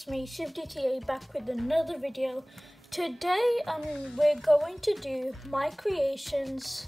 it's me, ShivDTA, back with another video. Today, um, we're going to do my creations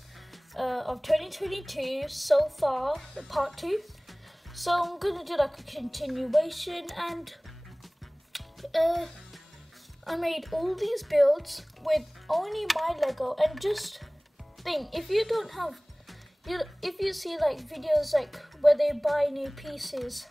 uh, of 2022 so far, part two. So I'm gonna do like a continuation, and uh, I made all these builds with only my Lego. And just think, if you don't have, you if you see like videos like where they buy new pieces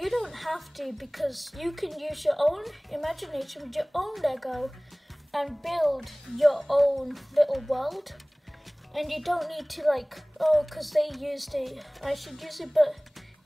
you don't have to because you can use your own imagination with your own Lego and build your own little world. And you don't need to like, oh, because they used it, I should use it, but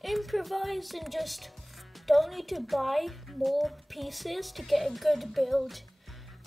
improvise and just don't need to buy more pieces to get a good build.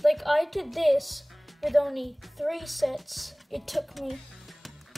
Like I did this with only three sets, it took me.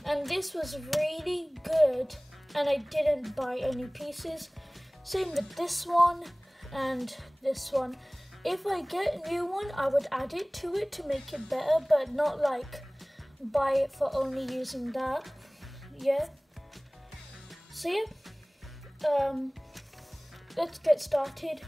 And this was really good and I didn't buy any pieces. Same with this one and this one. If I get a new one, I would add it to it to make it better, but not like buy it for only using that. Yeah. So yeah, um, let's get started.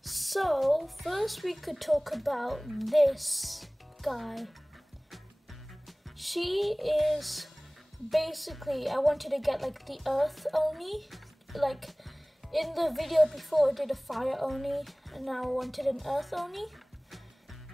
So first we could talk about this guy. She is basically, I wanted to get like the earth only, like in the video before I did a fire oni and now I wanted an earth oni.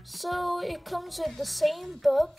So it comes with the same book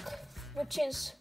which is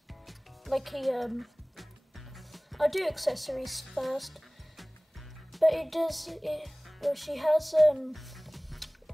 like a um I'll do accessories first. But it does it well she has um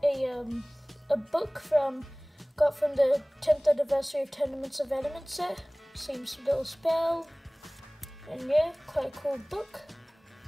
a um a book from got from the 10th anniversary of Tournaments of Elements set. Seems a little spell. And yeah, quite a cool book.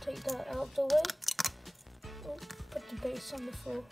Take that out of the way the base on the floor.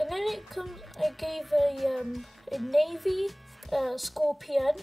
And then it comes, I gave a, um, a navy uh, scorpion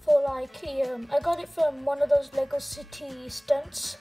for like a, um, I got it from one of those Lego City stunts,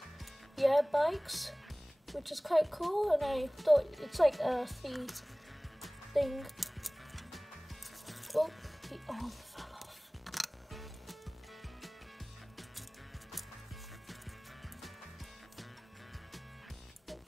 yeah, bikes, which is quite cool. And I thought it's like a earthy thing. Oh, the arm fell off.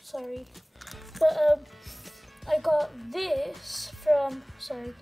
sorry. But um, I got this from, sorry,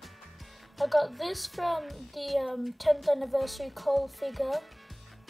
I got this from the um, 10th anniversary Cole figure.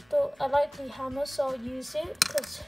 Though I like the hammer, so I'll use it because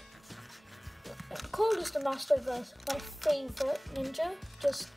Cole is the master of earth, my favorite ninja. Just,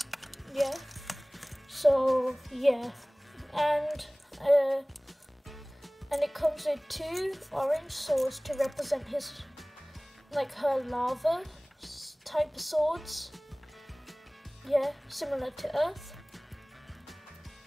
yeah. So, yeah. And, uh, and it comes with two orange swords to represent his, like her lava type of swords. Yeah, similar to Earth.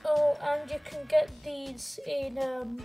Oh, and you can get these in, um,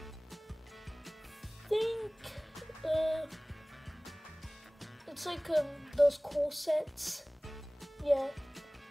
I think, uh, it's like um, those corsets. Yeah,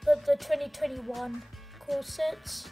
but the 2021 corsets.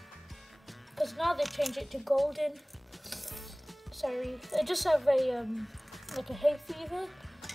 Because now they changed it to golden. Sorry, I just have a, um, like a hay fever.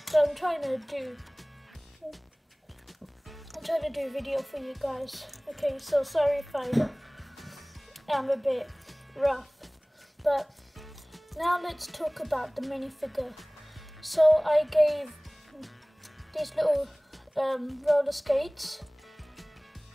So I'm trying to do Trying to do a video for you guys. Okay, so sorry if I am a bit rough. But now let's talk about the minifigure. So I gave these little um, roller skates,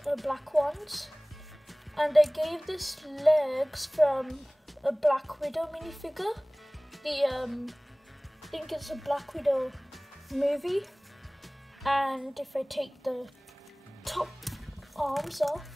the black ones, and I gave this legs from a Black Widow minifigure. The um, I think it's a Black Widow movie. And if I take the top arms off.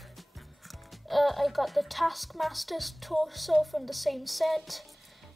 Uh, I got the Taskmaster's torso from the same set.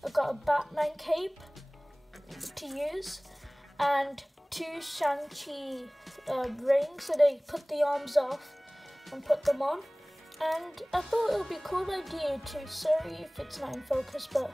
I've got a Batman cape to use and two Shang-Chi uh, rings so they put the arms off and put them on. And I thought it would be a cool idea to, sorry if it's not in focus, but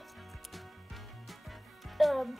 um,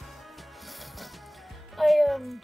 I um,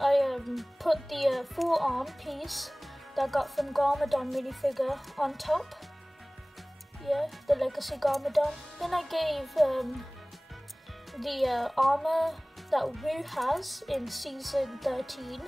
I um, put the uh, forearm piece that I got from Garmadon minifigure on top. Yeah, the Legacy Garmadon. Then I gave um, the uh, armor that Wu has in season 13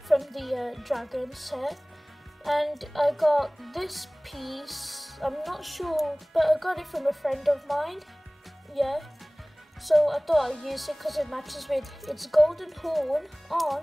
from the uh, Dragon set. And I got this piece, I'm not sure, but I got it from a friend of mine. Yeah, so I thought I'd use it because it matches with its golden horn on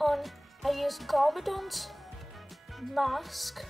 on I used Garmadon's mask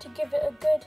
to give it a good,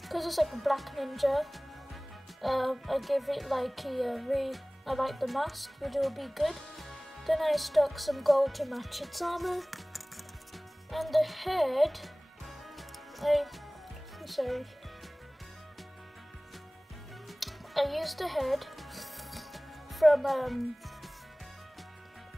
because it's like a black ninja, um, I give it like a, re, I like the mask, it will be good. Then I stuck some gold to match its armor. And the head, I, I'm sorry, I used a head from, um,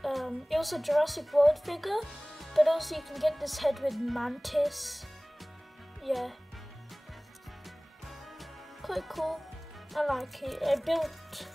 um, it was a Jurassic World figure, but also you can get this head with Mantis. Yeah. Quite cool. I like it. I built,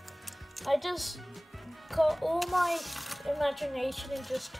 I just got all my imagination and just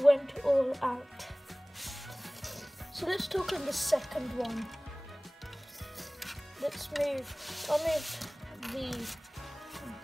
went all out. So let's talk on the second one. Let's move, I'll move the,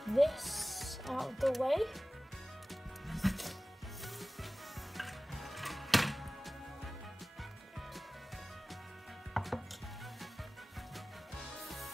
this out of the way.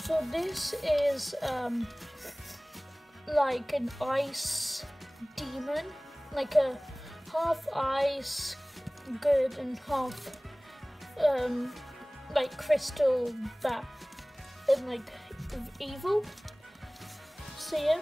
So this is um, like an ice demon, like a half ice good and half um, like crystal bat and like evil. So.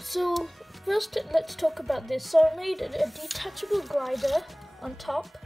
So first let's talk about this. So I made a, detachable glider on top,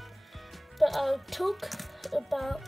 but I'll talk about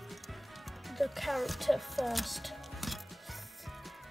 the character first.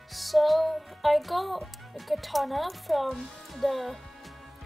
So I got a katana from the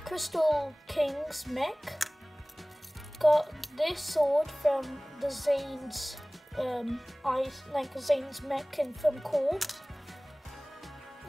Crystal King's mech. Got this sword from the Zane's um, I like Zane's mech in from Core.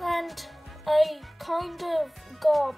And I kind of got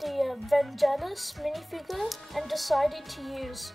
the uh, Vangelis minifigure and decided to use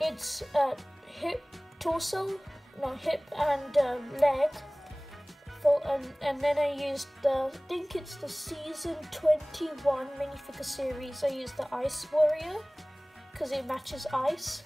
its uh, hip torso no hip and um, leg for and, and then I used the I think it's the season 21 minifigure series. I used the ice warrior because it matches ice.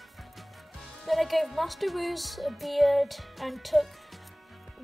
Then I gave Master Roos a beard and took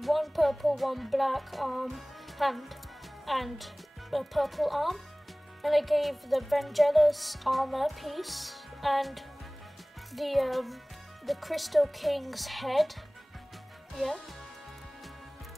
one purple one black arm hand and a purple arm and I gave the Vangelis armor piece and the um, the Crystal King's head yeah.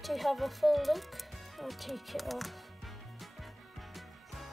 To have a full look, I'll take it off.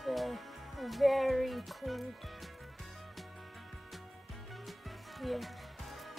There. Very cool. Yeah.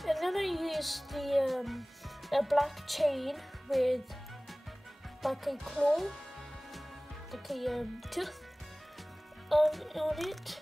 And then I used the um, a black chain with like a claw, like a um, tooth on, on it.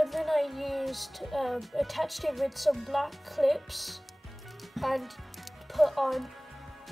And then I used, um, attached it with some black clips and put on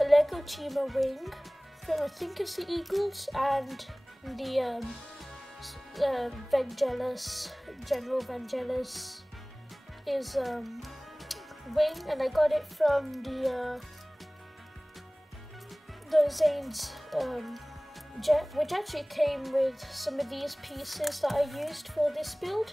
a Lego Chima wing. From I think it's the Eagles and the um, uh, Vangelis, General Vangelis is um, wing. And I got it from the uh, the Zane's um, jet which actually came with some of these pieces that I used for this build.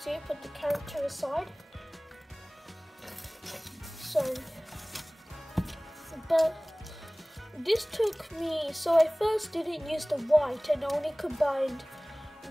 So you put the character aside. So but this took me, so I first didn't use the white and only combined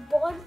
one,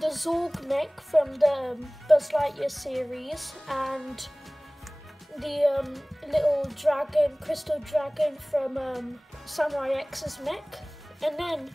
the Zurg mech from the um, Buzz Lightyear series and the um, little dragon, crystal dragon from um, Samurai X's mech. And then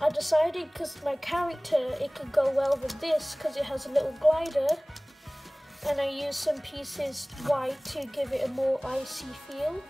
I decided because my character, it could go well with this because it has a little glider and I used some pieces white to give it a more icy feel.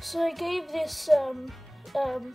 So I gave this um, um,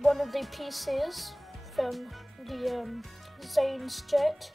one of the pieces from the um, Zane's jet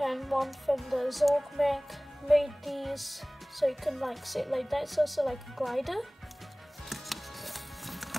and one from the Zurg mech. Made these so you can like sit like that. It's also like a glider.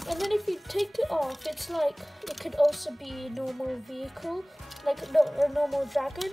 And then if you take it off, it's like it could also be a normal vehicle, like a, a normal dragon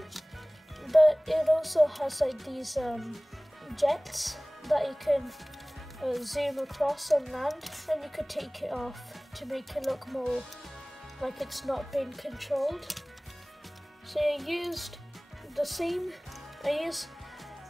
but it also has like these um, jets that you can uh, zoom across on land and you could take it off to make it look more like it's not being controlled. So I used the same, I used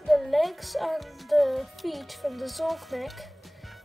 the legs and the feet from the Zurg mech,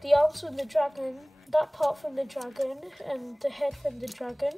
the arms from the dragon, that part from the dragon and the head from the dragon.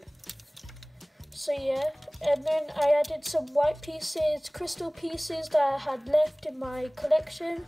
So yeah, and then I added some white pieces, crystal pieces that I had left in my collection.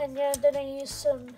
And yeah, then I used some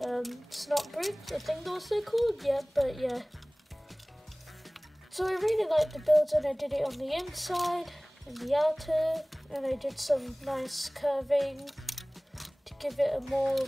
um, snot bricks, I think those they're called, yeah, but yeah. So I really liked the build and I did it on the inside and the outer and I did some nice curving to give it a more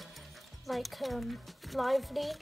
like um, lively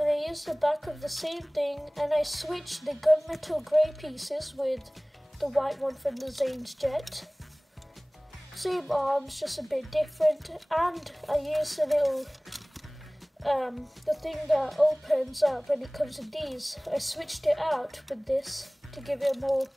and I used the back of the same thing and I switched the gunmetal grey pieces with the white one from the Zane's Jet. Same arms, just a bit different and I used a little, um, the thing that opens up when it comes to these. I switched it out with this to give it a more,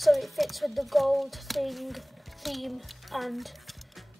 so it fits with the gold thing, theme and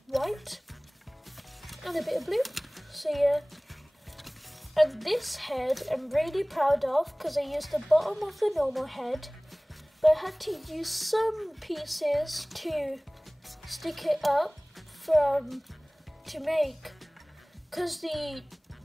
white and a bit of blue. So yeah. And this head I'm really proud of because I used the bottom of the normal head but I had to use some pieces to stick it up from to make because the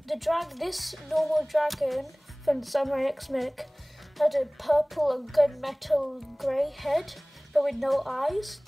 the drag this normal dragon from the Samurai X mech had a purple and gunmetal grey head but with no eyes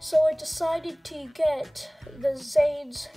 so I decided to get the Zane's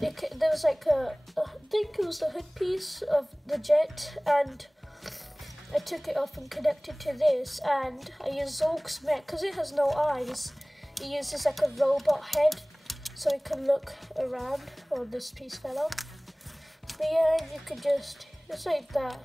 there was like a, I think it was the hood piece of the jet and I took it off and connected to this and I used Zurg's mech because it has no eyes. It uses like a robot head so it can look around. Oh, this piece fell off. But yeah, you could just, it's like that.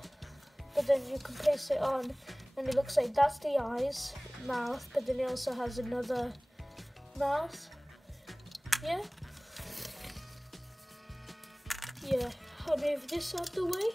But then you can place it on and it looks like that's the eyes, mouth, but then it also has another mouth. Yeah. Yeah, I'll move this out the way.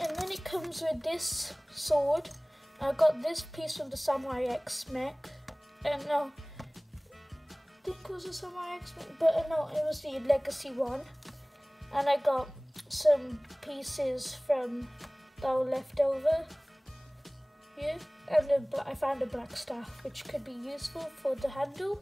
And then it comes with this sword. I got this piece from the Samurai X mech. And no, I think it was a Samurai X mech, but uh, no, it was the Legacy one. And I got some pieces from that were left over. Yeah and I found a black staff which could be useful for the handle.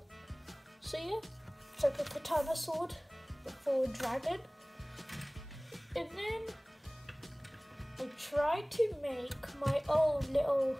So yeah, it's like a katana sword for a dragon. And then I tried to make my own little,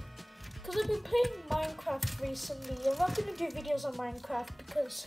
because I've been playing Minecraft recently. I'm not going to do videos on Minecraft because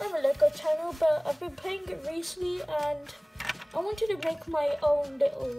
I'm a Lego channel, but I've been playing it recently and I wanted to make my own little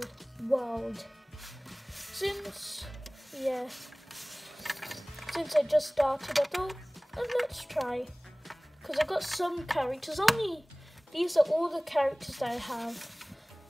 world. Since, yeah, since I just started, I thought, oh, let's try. Because I've got some characters, only these are all the characters that I have.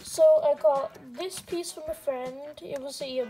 So I got this piece from a friend. It was a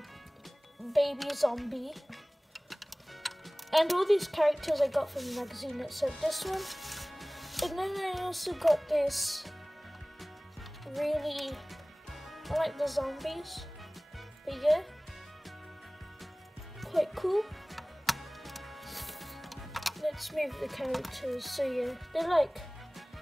baby zombie. And all these characters I got from the magazine except this one. And then I also got this really, I like the zombies. But yeah, quite cool let's move the characters. So yeah, they're like,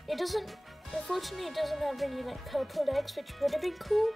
it doesn't, unfortunately it doesn't have any like purple legs, which would have been cool.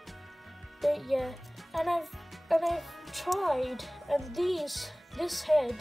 But yeah, and I've, and I've tried, and these, this head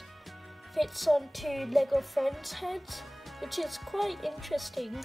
fits onto Lego Friends heads, which is quite interesting.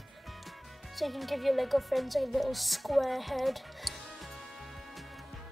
So you can give your Lego friends a little square head.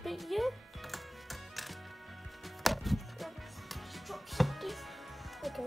But yeah. Okay.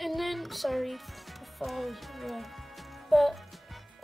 And then, sorry, I yeah. But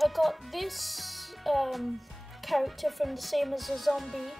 I got this um, character from the same as a zombie.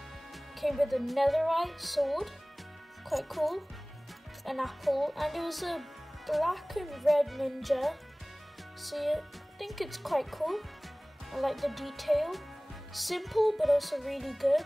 Came with a netherite sword, quite cool, an apple, and it was a black and red ninja. See, I think it's quite cool. I like the detail. Simple, but also really good.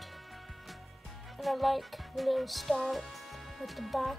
And I like the little star at the back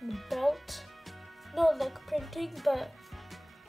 and the belt not like printing, but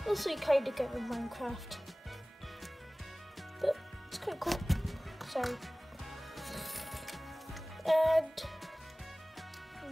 also you kind of get with Minecraft. But it's quite cool. Sorry. And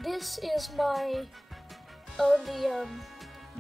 this is my only um,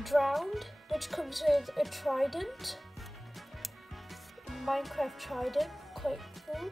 drowned, which comes with a trident. Minecraft trident, quite cool.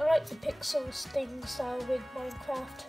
I like the pixels things style with Minecraft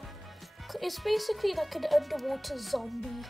it's basically like an underwater zombie.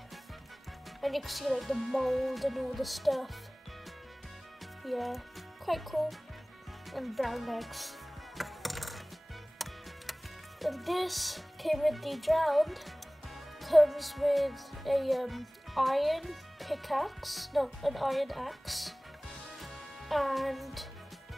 And you can see like the mold and all the stuff. Yeah, quite cool. And brown legs. And this came with the drowned. Comes with a um, iron pickaxe, no, an iron axe. And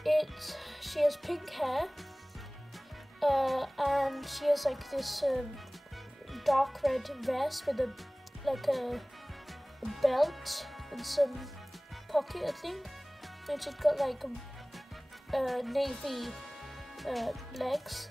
it, she has pink hair. Uh, and she has like this um, dark red vest with a like a, a belt and some pocket, I think. And she's got like uh, navy uh, legs,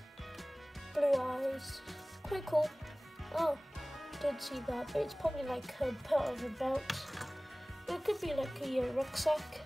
blue eyes, quite cool. Oh, did see that, but it's probably like a part of a belt. It could be like a rucksack.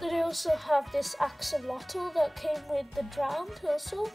Then I also have this axolotl that came with the drowned also.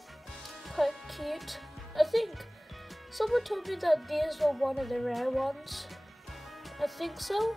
Quite cute. I think someone told me that these were one of the rare ones. I think so.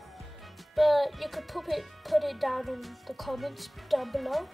But you could put it put it down in the comments down below.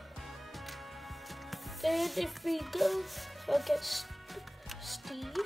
Then if we go, I'll get Steve.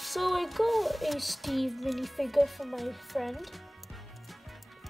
So I got a Steve minifigure for my friend.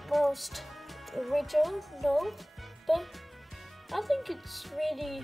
Most original, no, but I think it's really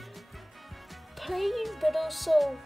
plain but also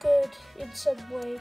good in some way.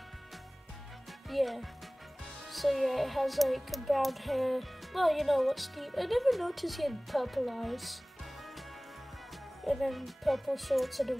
Yeah. So yeah, it has like brown hair. Well, you know what, Steve? I never noticed he had purple eyes. And then purple shorts and a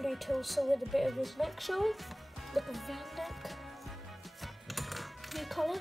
blue torso with a bit of his neck show. Like a V-neck. New colour.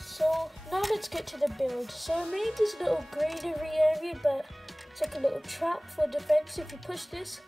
So now let's get to the build. So I made this little granary area, but it's like a little trap for defense. If you push this,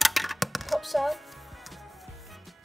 pops out.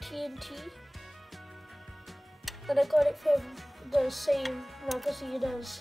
TNT. And I got it from the same magazine as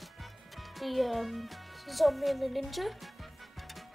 the um, Zombie and the Ninja.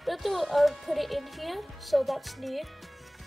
But I would put it in here, so that's new.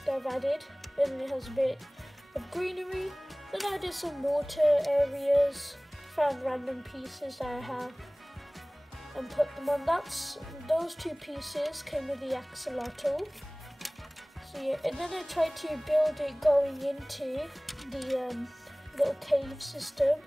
That I've added, and it has a bit of greenery. Then I did some water areas, found random pieces that I have, and put them on. That's those two pieces came with the axolotl. So yeah, and then I tried to build it going into the um, little cave system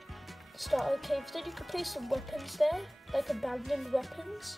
starter caves. Then you could place some weapons there, like abandoned weapons.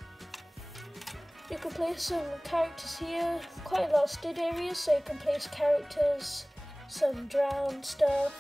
You can place some characters here, quite a lot of stud areas, so you can place characters, some drowned stuff.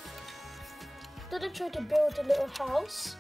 Then I tried to build a little house.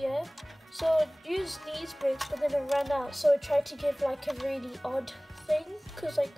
Yeah. So I used these bricks, but then I ran out, so I tried to give like a really odd thing, because like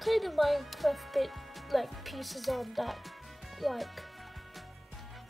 kind of Minecraft bit like pieces on that like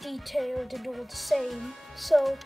detailed and all the same. So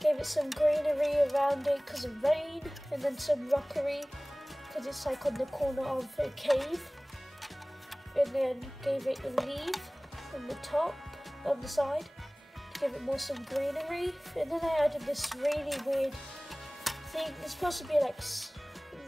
gave it some greenery around it because of rain and then some rockery because it's like on the corner of a cave. And then gave it a leaf on the top, on the side to give it more some greenery. And then I added this really weird thing. It's supposed to be like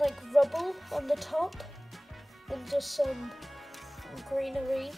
like rubble on the top and just some greenery.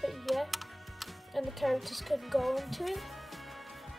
But yeah and the characters can go into it.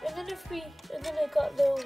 And then if we, and then I got little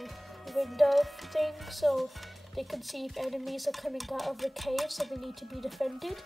window thing so they can see if enemies are coming out of the cave so they need to be defended.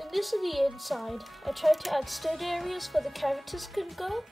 And this is the inside. I tried to add stud areas where the characters can go.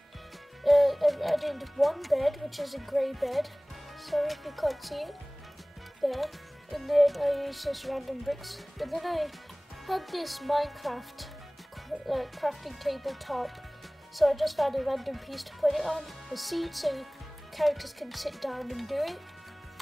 Uh, I've added one bed, which is a grey bed. Sorry if you can't see it. There. And then I used just random bricks. And then I had this Minecraft uh, crafting tabletop so I just found a random piece to put it on. A seat so characters can sit down and do it.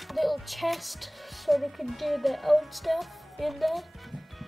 a Little chest so they can do their own stuff in there.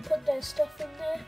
Put their stuff in there.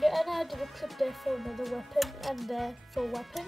Yeah, and I added a clip there for another weapon and there for weapon.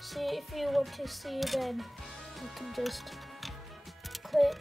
See, if you want to see then you can just clip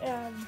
and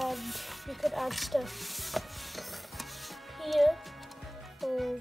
and you could add stuff here. Or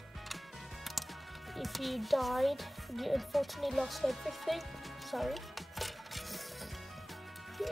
if you died you unfortunately lost everything. Sorry.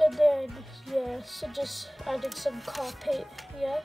And then yeah so just added some carpet yeah.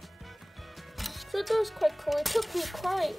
So that was quite cool. It took me quite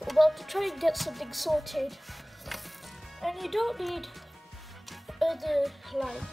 a well to try and get something sorted. And you don't need other like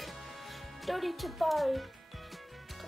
don't need to buy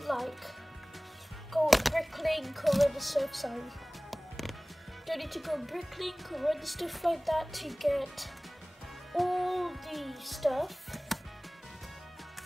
like gold bricklink or the surf sign. don't need to go Bricklink or other stuff like that to get all the stuff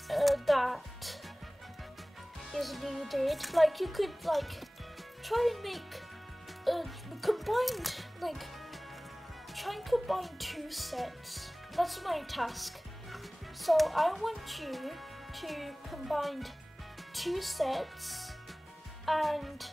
uh, that is needed. Like you could like try and make uh, combined like try and combine two sets. That's my task. So I want you to combine two sets and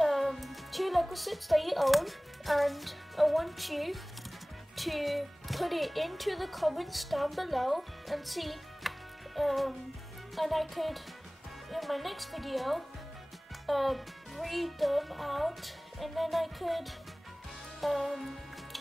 um, two Lego sets that you own and I want you to put it into the comments down below and see um, and I could in my next video uh, read them out and then I could um,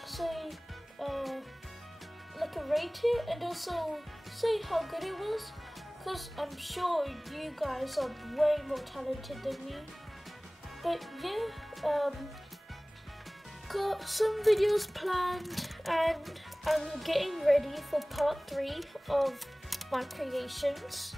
say uh, like a rate it and also say how good it was because I'm sure you guys are way more talented than me. But yeah um, got some videos planned and I'm getting ready for part three of my creations.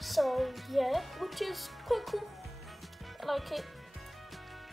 So yeah which is quite cool. I like it.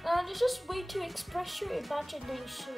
And it's just way to express your imagination.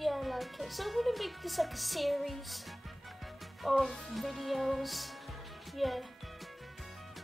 Yeah I like it. So I'm gonna make this like a series of videos. Yeah.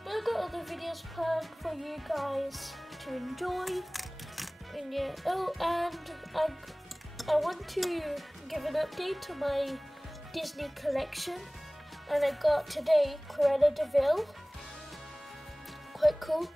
But I've got other videos planned for you guys to enjoy. And yeah oh and I, I want to give an update to my Disney collection. And I got today Cruella de Vil quite cool.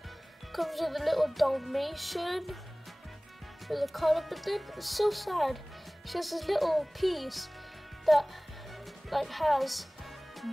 Comes with a little Dalmatian with a collar but then it's so sad. She has this little piece that like has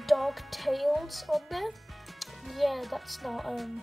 dog tails on there. Yeah, that's not um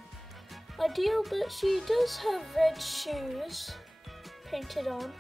ideal, but she does have red shoes painted on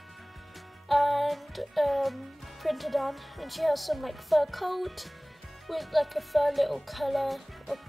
and um, printed on, and she has some like fur coat with like a fur little color.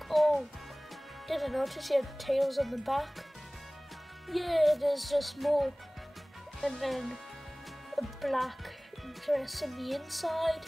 Oh, didn't notice she had tails on the back. Yeah, there's just more, and then a black dress in the inside.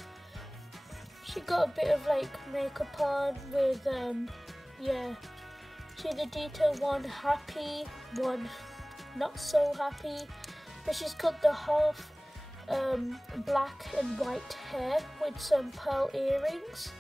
She got a bit of like makeup on with um yeah. She the detail one happy, one not so happy. But she's got the half um, black and white hair with some pearl earrings.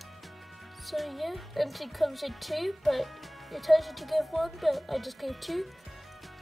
So yeah, and she comes in two, but it tells you to give one, but I just gave two.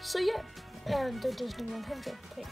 So yeah, and the Disney 100 pick.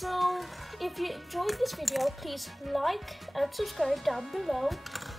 So if you enjoyed this video, please like and subscribe down below.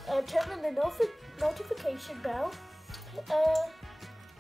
Uh, turn on the not notification bell. Uh,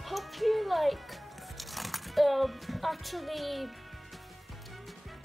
hope you like um, actually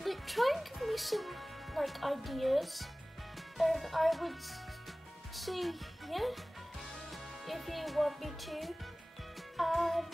like try and give me some like ideas, and I would see yeah if you want me to. And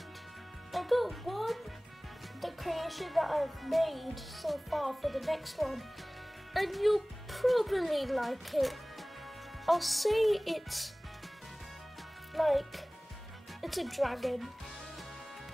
I got one the creation that I've made so far for the next one and you'll probably like it. I'll say it's like it's a dragon.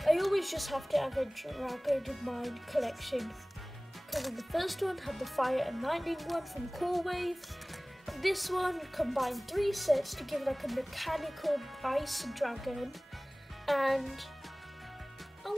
I always just have to have a dragon in my collection because the first one had the fire and lightning one from Core Wave. This one combined three sets to give like a mechanical ice dragon and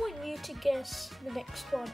want you to guess the next one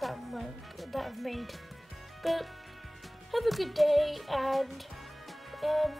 that, that I've made. But have a good day and um,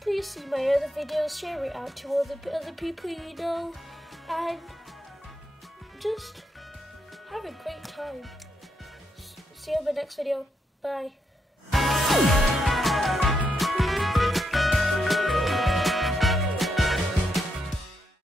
please see my other videos, share it out to all the other people you know and just have a great time. See you in the next video. Bye.